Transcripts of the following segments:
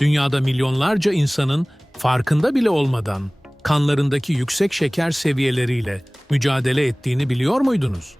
dünyada milyonlarca insanın farkında bile olmadan kanlarındaki yüksek şeker seviyeleriyle mücadele ettiğini biliyor muydunuz?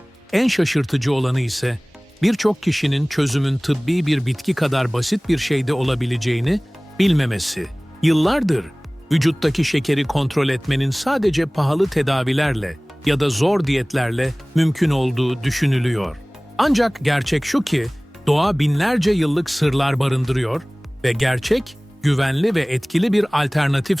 En şaşırtıcı olanı ise birçok kişinin çözümün tıbbi bir bitki kadar basit bir şeyde olabileceğini bilmemesi. Yıllardır vücuttaki şekeri kontrol etmenin sadece pahalı tedavilerle ya da zor diyetlerle mümkün olduğu düşünülüyor. Ancak gerçek şu ki doğa binlerce yıllık sırlar barındırıyor ve gerçek, güvenli ve etkili bir alternatif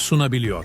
sunabiliyor.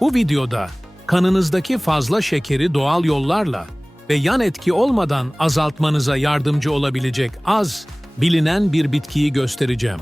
Bu videoda kanınızdaki fazla şekeri doğal yollarla ve yan etki olmadan azaltmanıza yardımcı olabilecek az, bilinen bir bitkiyi göstereceğim.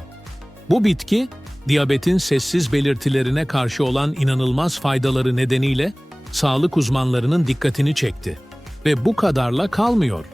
Bu bitki, diyabetin sessiz belirtilerine karşı olan inanılmaz faydaları nedeniyle sağlık uzmanlarının dikkatini çekti. Ve bu kadarla kalmıyor.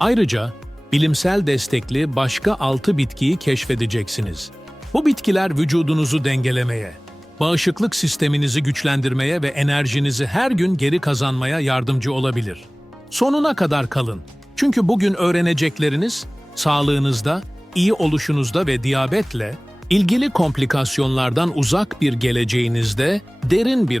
Ayrıca bilimsel destekli başka 6 bitkiyi keşfedeceksiniz. Bu bitkiler vücudunuzu dengelemeye, bağışıklık sisteminizi güçlendirmeye ve enerjinizi her gün geri kazanmaya yardımcı olabilir. Sonuna kadar kalın. Çünkü bugün öğrenecekleriniz sağlığınızda, iyi oluşunuzda ve diyabetle ilgili komplikasyonlardan uzak bir geleceğinizde derin bir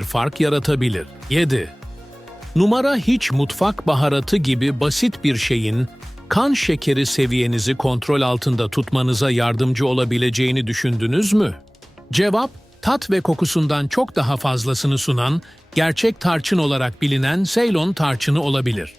fark yaratabilir. 7. Numara hiç mutfak baharatı gibi basit bir şeyin kan şekeri seviyenizi kontrol altında tutmanıza yardımcı olabileceğini düşündünüz mü? Cevap, tat ve kokusundan çok daha fazlasını sunan, gerçek tarçın olarak bilinen Ceylon tarçını olabilir.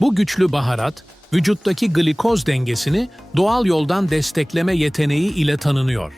Bu güçlü baharat, vücuttaki glikoz dengesini doğal yoldan destekleme yeteneği ile tanınıyor.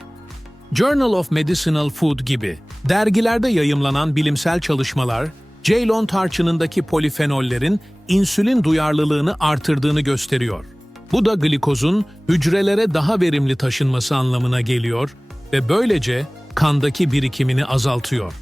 Journal of Medicinal Food gibi dergilerde yayımlanan bilimsel çalışmalar, Ceylon tarçınındaki polifenollerin insülin duyarlılığını artırdığını gösteriyor. Bu da glikozun hücrelere daha verimli taşınması anlamına geliyor ve böylece kandaki birikimini azaltıyor.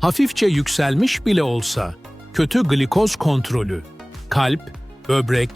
Hafifçe yükselmiş bile olsa kötü glikoz kontrolü, kalp, böbrek,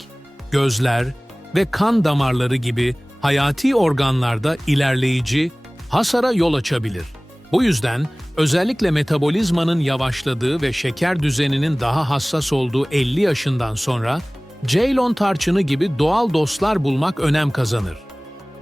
gözler ve kan damarları gibi hayati organlarda ilerleyici hasara yol açabilir. Bu yüzden özellikle metabolizmanın yavaşladığı ve şeker düzeninin daha hassas olduğu 50 yaşından sonra Ceylon tarçını gibi doğal dostlar bulmak önem kazanır.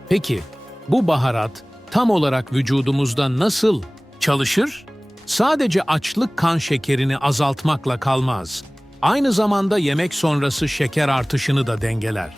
Peki bu baharat tam olarak vücudumuzda nasıl çalışır? Sadece açlık kan şekerini azaltmakla kalmaz. Aynı zamanda yemek sonrası şeker artışını da dengeler.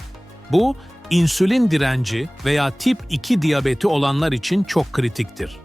Bu, insülin direnci veya tip 2 diyabeti olanlar için çok kritiktir.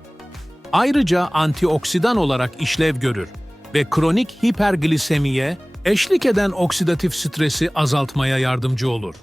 Ayrıca antioksidan olarak işlev görür ve kronik hiperglisemiye eşlik eden oksidatif stresi azaltmaya yardımcı olur.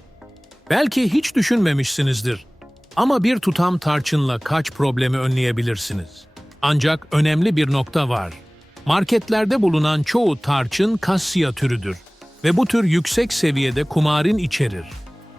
Belki hiç düşünmemişsinizdir ama bir tutam tarçınla kaç problemi önleyebilirsiniz. Ancak önemli bir nokta var. Marketlerde bulunan çoğu tarçın kassia türüdür ve bu tür yüksek seviyede kumarin içerir.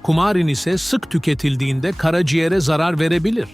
Kumarin ise sık tüketildiğinde karaciğere zarar verebilir.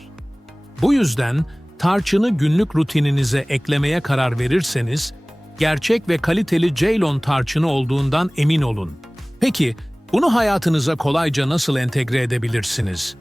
Bu yüzden tarçını günlük rutininize eklemeye karar verirseniz, gerçek ve kaliteli Ceylon tarçını olduğundan emin olun. Peki, bunu hayatınıza kolayca nasıl entegre edebilirsiniz?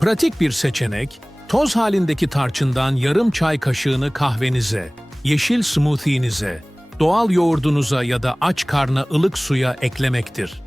Pratik bir seçenek, toz halindeki tarçından yarım çay kaşığını kahvenize, yeşil smoothie'nize, doğal yoğurdunuza ya da aç karna ılık suya eklemektir.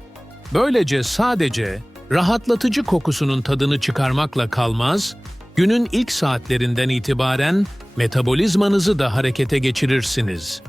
Böylece sadece rahatlatıcı kokusunun tadını çıkarmakla kalmaz, günün ilk saatlerinden itibaren metabolizmanızı da harekete geçirirsiniz.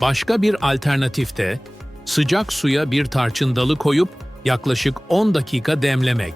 Başka bir alternatif de sıcak suya bir tarçın dalı koyup yaklaşık 10 dakika demlemek.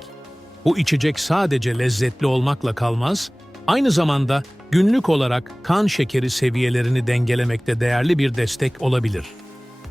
Bu içecek sadece lezzetli olmakla kalmaz, aynı zamanda günlük olarak kan şekeri seviyelerini dengelemekte değerli bir destek olabilir.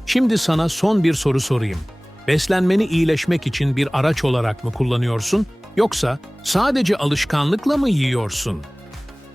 Şimdi sana son bir soru sorayım. Beslenmeni iyileşmek için bir araç olarak mı kullanıyorsun yoksa sadece alışkanlıkla mı yiyorsun?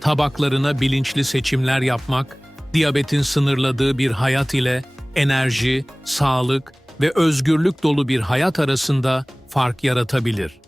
Tabaklarına bilinçli seçimler yapmak, diyabetin sınırladığı bir hayat ile enerji, sağlık ve özgürlük dolu bir hayat arasında fark yaratabilir.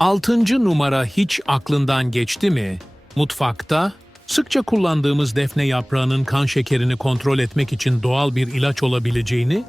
Altıncı numara hiç aklından geçti mi? Mutfakta sıkça kullandığımız defne yaprağının kan şekerini kontrol etmek için doğal bir ilaç olabileceğini,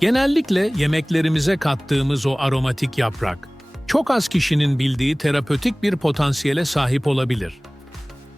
genellikle yemeklerimize kattığımız o aromatik yaprak, çok az kişinin bildiği terapötik bir potansiyele sahip olabilir.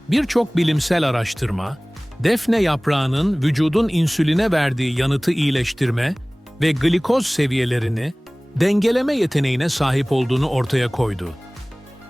Birçok bilimsel araştırma, defne yaprağının vücudun insüline verdiği yanıtı iyileştirme ve glikoz seviyelerini dengeleme yeteneğine sahip olduğunu ortaya koydu.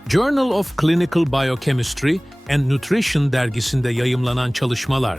Journal of Clinical Biochemistry and Nutrition dergisinde yayımlanan çalışmalar,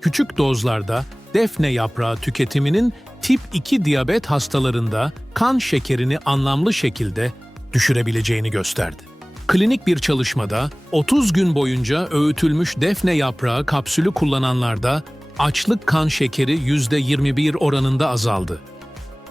küçük dozlarda defne yaprağı tüketiminin tip 2 diyabet hastalarında kan şekerini anlamlı şekilde düşürebileceğini gösterdi. Klinik bir çalışmada 30 gün boyunca öğütülmüş defne yaprağı kapsülü kullananlarda açlık kan şekeri %21 oranında azaldı.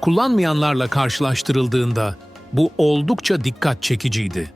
Kullanmayanlarla karşılaştırıldığında bu oldukça dikkat çekiciydi.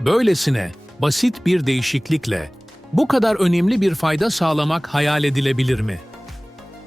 Böylesine basit bir değişiklikle bu kadar önemli bir fayda sağlamak hayal edilebilir mi?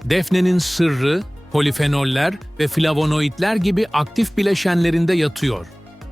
Defnenin sırrı, polifenoller ve flavonoidler gibi aktif bileşenlerinde yatıyor.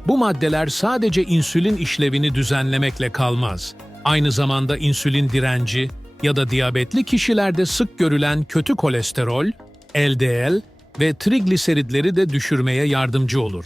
Bu maddeler sadece insülin işlevini düzenlemekle kalmaz. Aynı zamanda insülin direnci ya da diyabetli kişilerde sık görülen kötü kolesterol, LDL ve trigliseridleri de düşürmeye yardımcı olur.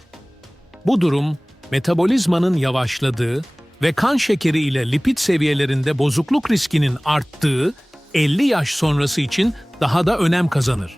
Bu durum, metabolizmanın yavaşladığı ve kan şekeri ile lipid seviyelerinde bozukluk riskinin arttığı 50 yaş sonrası için daha da önem kazanır.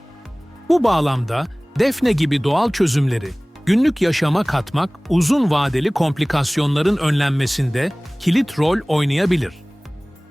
Bu bağlamda defne gibi doğal çözümleri günlük yaşama katmak uzun vadeli komplikasyonların önlenmesinde kilit rol oynayabilir.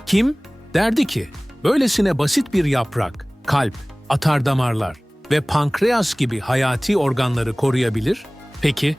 Kim derdi ki böylesine basit bir yaprak, kalp, atardamarlar ve pankreas gibi hayati organları koruyabilir? Peki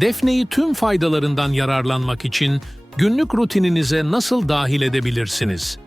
defneyi tüm faydalarından yararlanmak için günlük rutininize nasıl dahil edebilirsiniz?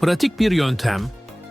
Pratik bir yöntem,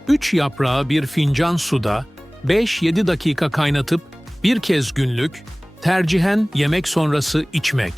3 yaprağı bir fincan suda 5-7 dakika kaynatıp bir kez günlük, tercihen yemek sonrası içmek.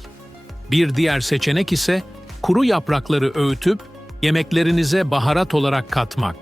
Bir diğer seçenek ise kuru yaprakları öğütüp yemeklerinize baharat olarak katmak.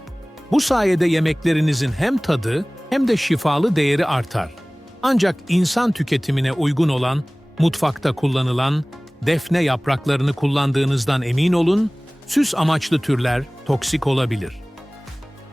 Bu sayede yemeklerinizin hem tadı hem de şifalı değeri artar. Ancak insan tüketimine uygun olan, mutfakta kullanılan defne yapraklarını kullandığınızdan emin olun, süs amaçlı türler toksik olabilir.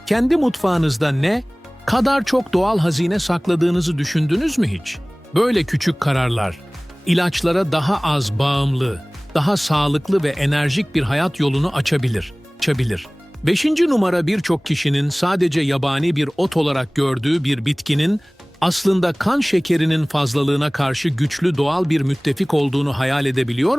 Kendi mutfağınızda ne kadar çok doğal hazine sakladığınızı düşündünüz mü hiç? Böyle küçük kararlar, ilaçlara daha az bağımlı, daha sağlıklı ve enerjik bir hayat yolunu açabilir. Açabilir. Beşinci numara birçok kişinin sadece yabani bir ot olarak gördüğü bir bitkinin aslında kan şekerinin fazlalığına karşı güçlü doğal bir müttefik olduğunu hayal edebiliyor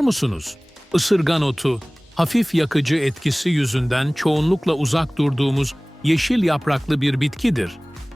musunuz? Isırgan otu, hafif yakıcı etkisi yüzünden çoğunlukla uzak durduğumuz yeşil yapraklı bir bitkidir.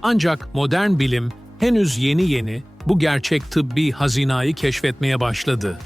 Ancak modern bilim henüz yeni yeni bu gerçek tıbbi hazinayı keşfetmeye başladı.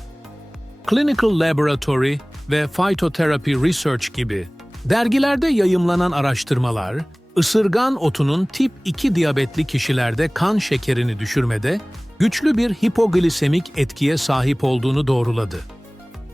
Clinical Laboratory ve Phytotherapy Research gibi dergilerde yayımlanan araştırmalar, ısırgan otunun tip 2 diyabetli kişilerde kan şekerini düşürmede güçlü bir hipoglisemik etkiye sahip olduğunu doğruladı.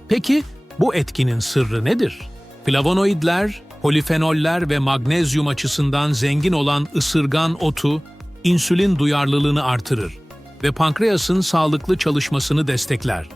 Peki bu etkinin sırrı nedir? Flavonoidler, polifenoller ve magnezyum açısından zengin olan ısırgan otu, insülin duyarlılığını artırır ve pankreasın sağlıklı çalışmasını destekler.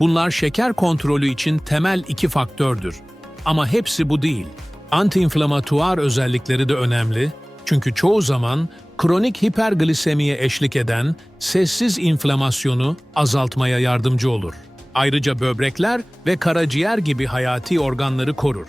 Bunlar şeker kontrolü için temel iki faktördür. Ama hepsi bu değil. Antiinflamatuar özellikleri de önemli çünkü çoğu zaman kronik hiperglisemiye eşlik eden sessiz inflamasyonu azaltmaya yardımcı olur. Ayrıca böbrekler ve karaciğer gibi hayati organları korur.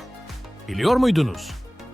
Biliyor muydunuz?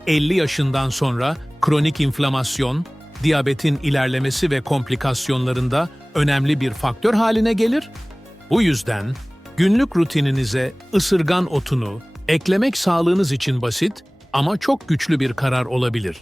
50 yaşından sonra kronik inflamasyon, diyabetin ilerlemesi ve komplikasyonlarında önemli bir faktör haline gelir. Bu yüzden günlük rutininize ısırgan otunu eklemek sağlığınız için basit ama çok güçlü bir karar olabilir.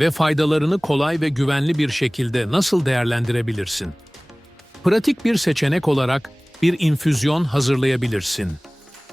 Ve faydalarını kolay ve güvenli bir şekilde nasıl değerlendirebilirsin? Pratik bir seçenek olarak bir infüzyon hazırlayabilirsin.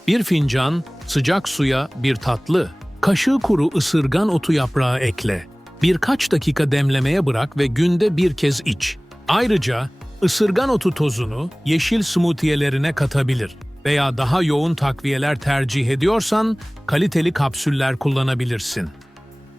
Bir fincan sıcak suya bir tatlı, kaşığı kuru ısırgan otu yaprağı ekle. Birkaç dakika demlemeye bırak ve günde bir kez iç. Ayrıca ısırgan otu tozunu yeşil smoothie'lerine katabilir veya daha yoğun takviyeler tercih ediyorsan kaliteli kapsüller kullanabilirsin.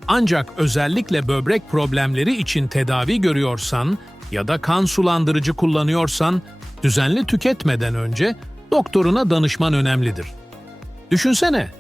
Ancak özellikle böbrek problemleri için tedavi görüyorsan ya da kan sulandırıcı kullanıyorsan düzenli tüketmeden önce doktoruna danışman önemlidir. Düşünsene,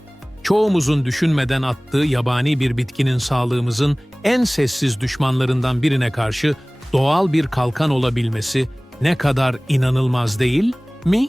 çoğumuzun düşünmeden attığı yabani bir bitkinin sağlığımızın en sessiz düşmanlarından birine karşı doğal bir kalkan olabilmesi ne kadar inanılmaz değil mi?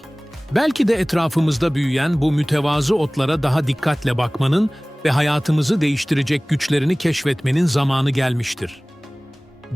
Belki de etrafımızda büyüyen bu mütevazı otlara daha dikkatle bakmanın ve hayatımızı değiştirecek güçlerini keşfetmenin zamanı gelmiştir.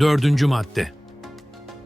Dördüncü madde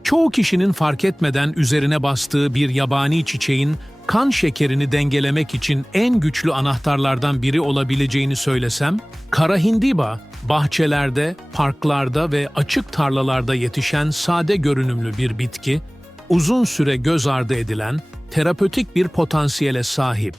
Çoğu kişinin fark etmeden üzerine bastığı bir yabani çiçeğin kan şekerini dengelemek için en güçlü anahtarlardan biri olabileceğini söylesem, kara hindiba, bahçelerde, parklarda ve açık tarlalarda yetişen sade görünümlü bir bitki, uzun süre göz ardı edilen terapötik bir potansiyele sahip.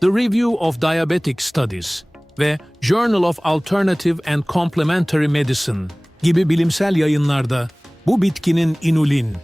The Review of Diabetic Studies ve Journal of Alternative and Complementary Medicine gibi bilimsel yayınlarda bu bitkinin inulin,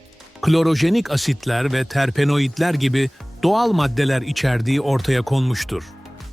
klorojenik asitler ve terpenoidler gibi doğal maddeler içerdiği ortaya konmuştur.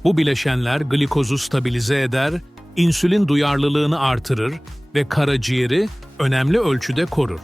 Bu bileşenler glikozu stabilize eder, insülin duyarlılığını artırır ve karaciğeri önemli ölçüde korur.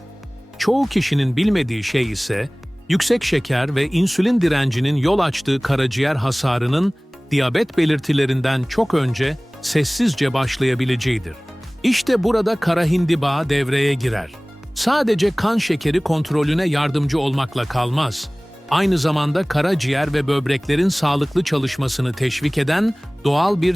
Çoğu kişinin bilmediği şey ise yüksek şeker ve insülin direncinin yol açtığı karaciğer hasarının diyabet belirtilerinden çok önce sessizce başlayabileceğidir. İşte burada kara hindiba devreye girer. Sadece kan şekeri kontrolüne yardımcı olmakla kalmaz. Aynı zamanda karaciğer ve böbreklerin sağlıklı çalışmasını teşvik eden doğal bir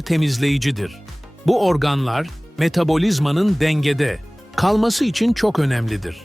temizleyicidir. Bu organlar metabolizmanın dengede kalması için çok önemlidir.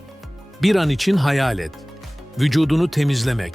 Bir an için hayal et. Vücudunu temizlemek,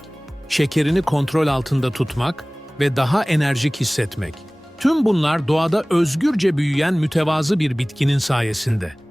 şekerini kontrol altında tutmak ve daha enerjik hissetmek. Tüm bunlar doğada özgürce büyüyen mütevazı bir bitkinin sayesinde.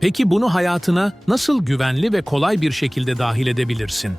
Peki bunu hayatına nasıl güvenli ve kolay bir şekilde dahil edebilirsin?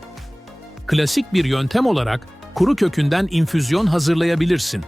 Klasik bir yöntem olarak kuru kökünden infüzyon hazırlayabilirsin.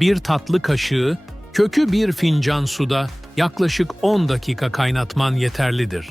Bir tatlı kaşığı, kökü bir fincan suda yaklaşık 10 dakika kaynatman yeterlidir.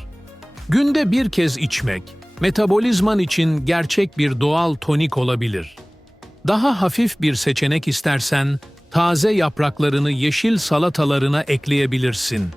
Günde bir kez içmek, metabolizman için gerçek bir doğal tonik olabilir. Daha hafif bir seçenek istersen, taze yapraklarını yeşil salatalarına ekleyebilirsin.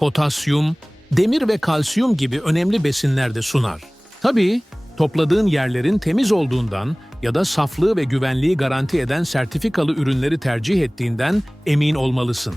Potasyum, demir ve kalsiyum gibi önemli besinler de sunar. Tabii, topladığın yerlerin temiz olduğundan ya da saflığı ve güvenliği garanti eden sertifikalı ürünleri tercih ettiğinden emin olmalısın.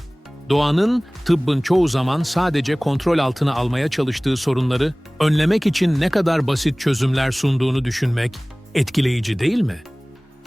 Doğanın, tıbbın çoğu zaman sadece kontrol altına almaya çalıştığı sorunları önlemek için ne kadar basit çözümler sunduğunu düşünmek etkileyici değil mi?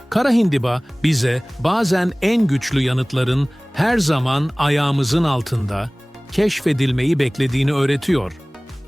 Kara hindiba bize bazen en güçlü yanıtların her zaman ayağımızın altında keşfedilmeyi beklediğini öğretiyor.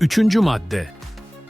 Üçüncü madde.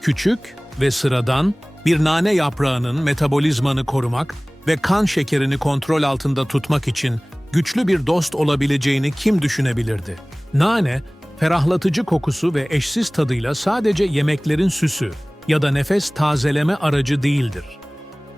Küçük ve sıradan bir nane yaprağının metabolizmanı korumak ve kan şekerini kontrol altında tutmak için güçlü bir dost olabileceğini kim düşünebilirdi? Nane, ferahlatıcı kokusu ve eşsiz tadıyla sadece yemeklerin süsü ya da nefes tazeleme aracı değildir.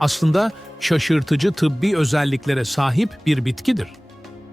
Aslında şaşırtıcı tıbbi özelliklere sahip bir bitkidir.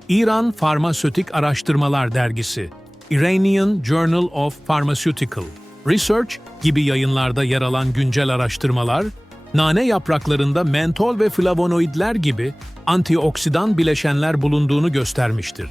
İran Farmasötik Araştırmalar Dergisi, Iranian Journal of Pharmaceutical Research gibi yayınlarda yer alan güncel araştırmalar, nane yapraklarında mentol ve flavonoidler gibi antioksidan bileşenler bulunduğunu göstermiştir.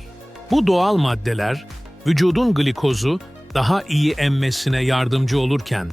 Bu doğal maddeler, vücudun glikozu daha iyi emmesine yardımcı olurken,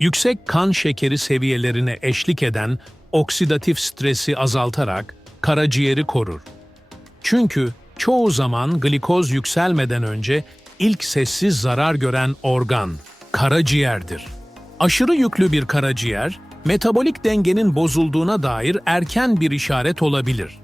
yüksek kan şekeri seviyelerine eşlik eden oksidatif stresi azaltarak karaciğeri korur. Çünkü çoğu zaman glikoz yükselmeden önce ilk sessiz zarar gören organ karaciğerdir. Aşırı yüklü bir karaciğer, metabolik dengenin bozulduğuna dair erken bir işaret olabilir.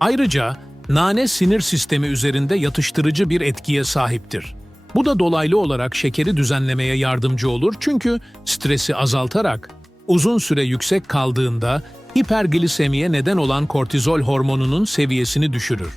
Ayrıca nane sinir sistemi üzerinde yatıştırıcı bir etkiye sahiptir. Bu da dolaylı olarak şekeri düzenlemeye yardımcı olur çünkü stresi azaltarak uzun süre yüksek kaldığında hiperglisemiye neden olan kortizol hormonunun seviyesini düşürür.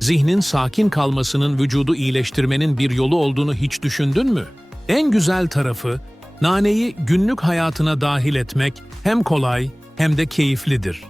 Zihnin sakin kalmasının vücudu iyileştirmenin bir yolu olduğunu hiç düşündün mü? En güzel tarafı, naneyi günlük hayatına dahil etmek hem kolay hem de keyiflidir.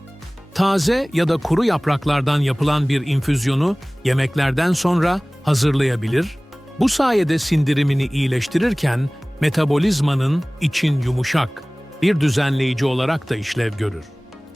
Taze ya da kuru yapraklardan yapılan bir infüzyonu yemeklerden sonra hazırlayabilir, bu sayede sindirimini iyileştirirken metabolizmanın için yumuşak, bir düzenleyici olarak da işlev görür.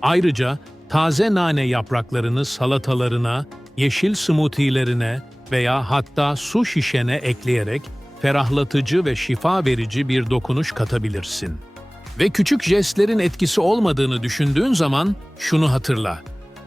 Ayrıca taze nane yapraklarını salatalarına, yeşil smoothie'lerine veya hatta su şişene ekleyerek ferahlatıcı ve şifa verici bir dokunuş katabilirsin. Ve küçük jestlerin etkisi olmadığını düşündüğün zaman şunu hatırla.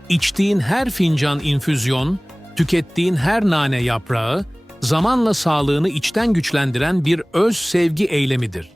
İçtiğin her fincan infüzyon, tükettiğin her nane yaprağı, zamanla sağlığını içten güçlendiren bir öz sevgi eylemidir.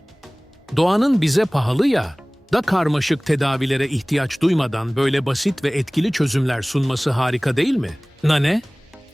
Doğanın bize pahalı ya, da karmaşık tedavilere ihtiyaç duymadan böyle basit ve etkili çözümler sunması harika değil mi? Nane,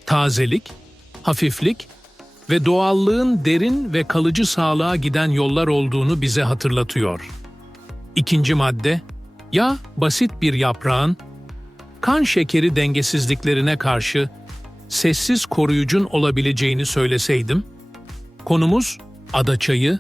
tazelik, hafiflik ve doğallığın derin ve kalıcı sağlığa giden yollar olduğunu bize hatırlatıyor. İkinci madde, ya basit bir yaprağın kan şekeri dengesizliklerine karşı sessiz koruyucun olabileceğini söyleseydim? Konumuz ada çayı,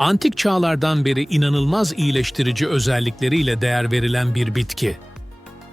antik çağlardan beri inanılmaz iyileştirici özellikleriyle değer verilen bir bitki.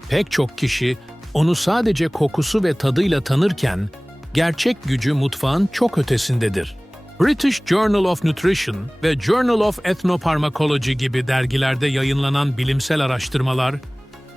Pek çok kişi onu sadece kokusu ve tadıyla tanırken gerçek gücü mutfağın çok ötesindedir. British Journal of Nutrition ve Journal of Ethnoparmacology gibi dergilerde yayınlanan bilimsel araştırmalar,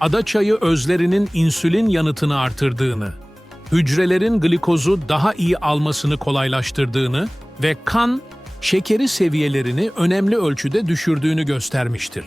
ada çayı özlerinin insülin yanıtını artırdığını, hücrelerin glikozu daha iyi almasını kolaylaştırdığını ve kan, şekeri seviyelerini önemli ölçüde düşürdüğünü göstermiştir.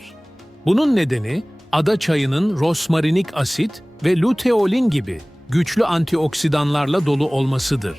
Bunun nedeni ada çayının rosmarinik asit ve luteolin gibi güçlü antioksidanlarla dolu olmasıdır.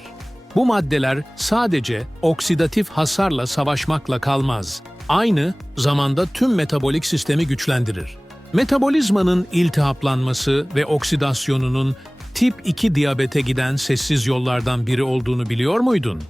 Bu maddeler sadece oksidatif hasarla savaşmakla kalmaz. Aynı zamanda tüm metabolik sistemi güçlendirir. Metabolizmanın iltihaplanması ve oksidasyonunun tip 2 diyabete giden sessiz yollardan biri olduğunu biliyor muydun?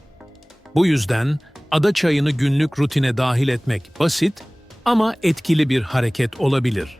Bu yüzden ada çayını günlük rutine dahil etmek basit ama etkili bir hareket olabilir.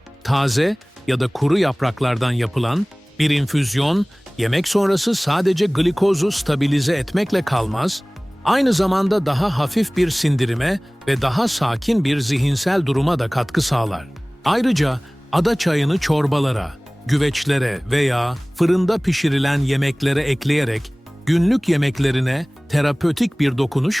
Taze ya da kuru yapraklardan yapılan bir infüzyon yemek sonrası sadece glikozu stabilize etmekle kalmaz, aynı zamanda daha hafif bir sindirime ve daha sakin bir zihinsel duruma da katkı sağlar. Ayrıca ada çayını çorbalara, güveçlere veya fırında pişirilen yemeklere ekleyerek günlük yemeklerine terapötik bir dokunuş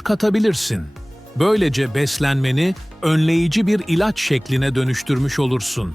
katabilirsin. Böylece beslenmeni önleyici bir ilaç şekline dönüştürmüş olursun.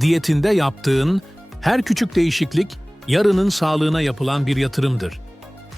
Diyetinde yaptığın her küçük değişiklik yarının sağlığına yapılan bir yatırımdır.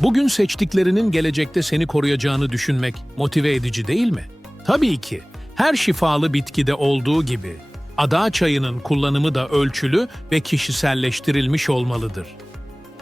Bugün seçtiklerinin gelecekte seni koruyacağını düşünmek motive edici değil mi? Tabii ki. Her şifalı bitkide olduğu gibi ada çayının kullanımı da ölçülü ve kişiselleştirilmiş olmalıdır.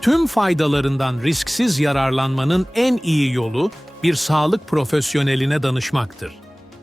Tüm faydalarından risksiz yararlanmanın en iyi yolu bir sağlık profesyoneline danışmaktır.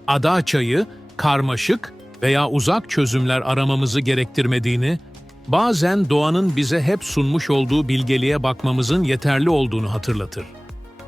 Ada çayı karmaşık veya uzak çözümler aramamızı gerektirmediğini, bazen doğanın bize hep sunmuş olduğu bilgeliğe bakmamızın yeterli olduğunu hatırlatır.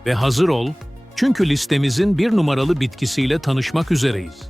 Ve hazır ol, çünkü listemizin bir numaralı bitkisiyle tanışmak üzereyiz.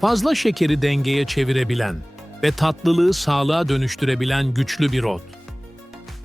Fazla şekeri dengeye çevirebilen ve tatlılığı sağlığa dönüştürebilen güçlü bir ot.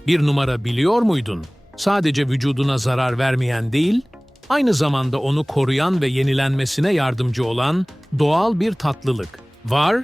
Bir numara biliyor muydun? Sadece vücuduna zarar vermeyen değil, aynı zamanda onu koruyan ve yenilenmesine yardımcı olan doğal bir tatlılık. Var,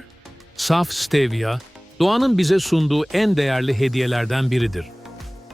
saf stevia, doğanın bize sunduğu en değerli hediyelerden biridir.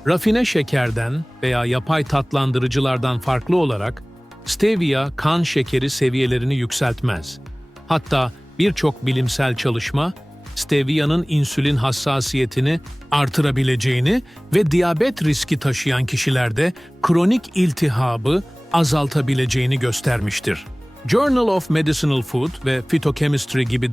Rafine şekerden veya yapay tatlandırıcılardan farklı olarak stevia kan şekeri seviyelerini yükseltmez. Hatta birçok bilimsel çalışma stevia'nın insülin hassasiyetini artırabileceğini ve diyabet riski taşıyan kişilerde kronik iltihabı azaltabileceğini göstermiştir. Journal of Medicinal Food ve Phytochemistry gibi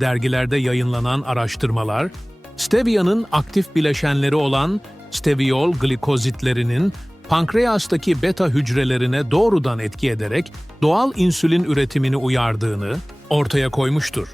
dergilerde yayınlanan araştırmalar, stevia'nın aktif bileşenleri olan steviol glikozitlerinin pankreastaki beta hücrelerine doğrudan etki ederek doğal insülin üretimini uyardığını ortaya koymuştur.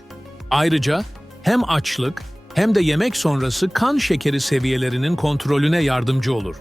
Ayrıca hem açlık hem de yemek sonrası kan şekeri seviyelerinin kontrolüne yardımcı olur.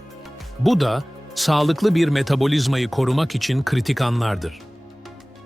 Bu da sağlıklı bir metabolizmayı korumak için kritik anlardır.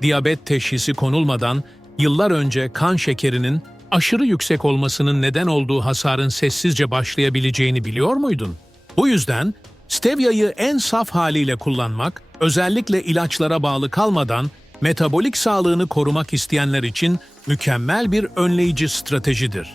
Diyabet teşhisi konulmadan yıllar önce kan şekerinin aşırı yüksek olmasının neden olduğu hasarın sessizce başlayabileceğini biliyor muydun? Bu yüzden stevia'yı en saf haliyle kullanmak, özellikle ilaçlara bağlı kalmadan metabolik sağlığını korumak isteyenler için mükemmel bir önleyici stratejidir.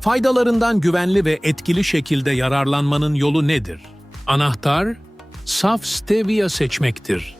Faydalarından güvenli ve etkili şekilde yararlanmanın yolu nedir? Anahtar, saf stevia seçmektir.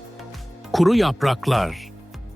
Kuru yapraklar,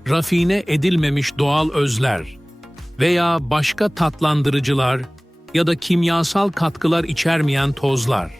rafine edilmemiş doğal özler veya başka tatlandırıcılar ya da kimyasal katkılar içermeyen tozlar.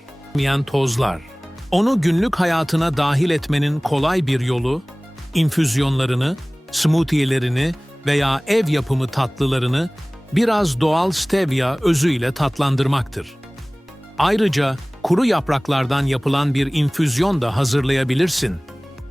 tozlar. Onu günlük hayatına dahil etmenin kolay bir yolu, infüzyonlarını, smoothie'lerini veya ev yapımı tatlılarını biraz doğal stevia özüyle tatlandırmaktır. Ayrıca kuru yapraklardan yapılan bir infüzyon da hazırlayabilirsin.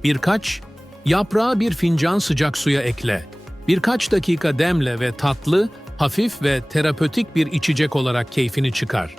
Birkaç, yaprağı bir fincan sıcak suya ekle. Birkaç dakika demle ve tatlı, hafif ve terapötik bir içecek olarak keyfini çıkar.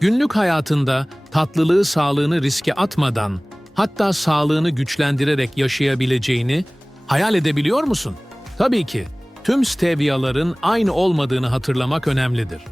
Günlük hayatında tatlılığı sağlığını riske atmadan, hatta sağlığını güçlendirerek yaşayabileceğini hayal edebiliyor musun? Tabii ki tüm steviaların aynı olmadığını hatırlamak önemlidir.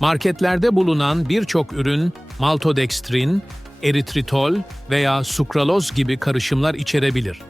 Marketlerde bulunan birçok ürün maltodextrin, eritritol veya sukraloz gibi karışımlar içerebilir.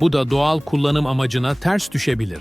Bu da doğal kullanım amacına ters düşebilir.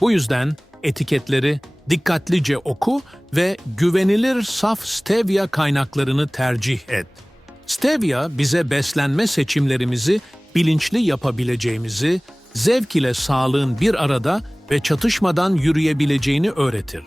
Bu yüzden etiketleri dikkatlice oku ve güvenilir saf stevia kaynaklarını tercih et. Stevia bize beslenme seçimlerimizi bilinçli yapabileceğimizi, zevk ile sağlığın bir arada ve çatışmadan yürüyebileceğini öğretir.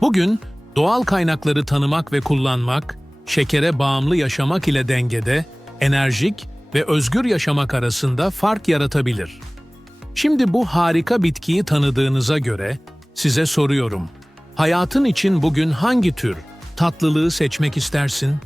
Bugün doğal kaynakları tanımak ve kullanmak, şekere bağımlı yaşamak ile dengede, enerjik ve özgür yaşamak arasında fark yaratabilir. Şimdi bu harika bitkiyi tanıdığınıza göre size soruyorum. Hayatın için bugün hangi tür tatlılığı seçmek istersin?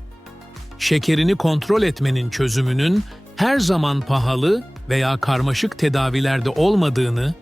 Şekerini kontrol etmenin çözümünün her zaman pahalı veya karmaşık tedavilerde olmadığını,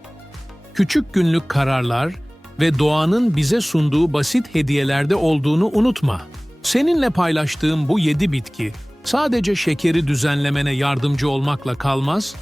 küçük günlük kararlar ve doğanın bize sunduğu basit hediyelerde olduğunu unutma. Seninle paylaştığım bu yedi bitki sadece şekeri düzenlemene yardımcı olmakla kalmaz,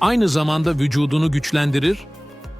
aynı zamanda vücudunu güçlendirir,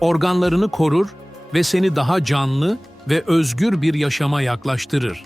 organlarını korur ve seni daha canlı ve özgür bir yaşama yaklaştırır.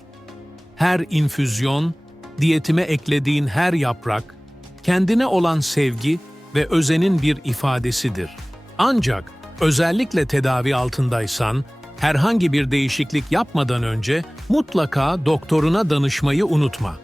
Her infüzyon, diyetime eklediğin her yaprak, kendine olan sevgi ve özenin bir ifadesidir. Ancak özellikle tedavi altındaysan, herhangi bir değişiklik yapmadan önce mutlaka doktoruna danışmayı unutma.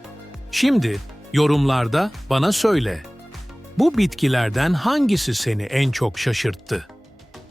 Şimdi yorumlarda bana söyle. Bu bitkilerden hangisi seni en çok şaşırttı?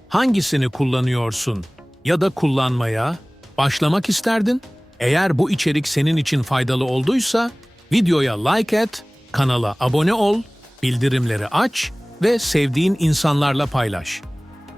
Hangisini kullanıyorsun ya da kullanmaya başlamak isterdin? Eğer bu içerik senin için faydalı olduysa videoya like et, kanala abone ol, bildirimleri aç ve sevdiğin insanlarla paylaş.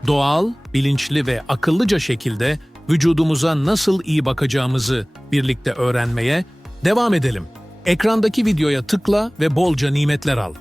Doğal, bilinçli ve akıllıca şekilde vücudumuza nasıl iyi bakacağımızı birlikte öğrenmeye devam edelim. Ekrandaki videoya tıkla ve bolca nimetler al.